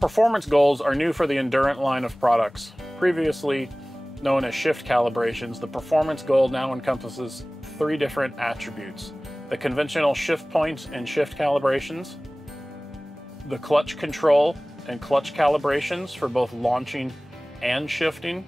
Performance goals are new for the Endurant line of products. Previously known as shift calibrations, the performance goal now encompasses three different attributes. The conventional shift points and shift calibrations, the clutch control and clutch calibrations for both launching and shifting,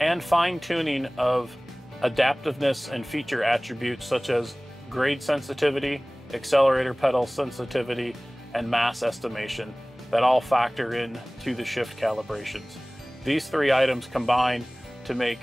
and fine tuning of adaptiveness and feature attributes such as grade sensitivity, accelerator pedal sensitivity, and mass estimation that all factor in to the shift calibrations. These three items combine to make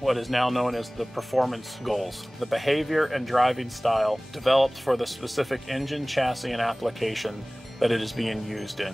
what is now known as the performance goals, the behavior and driving style developed for the specific engine, chassis, and application that it is being used in.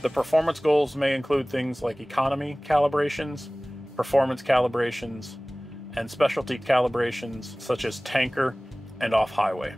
The performance goals may include things like economy calibrations, performance calibrations, and specialty calibrations such as tanker and off-highway.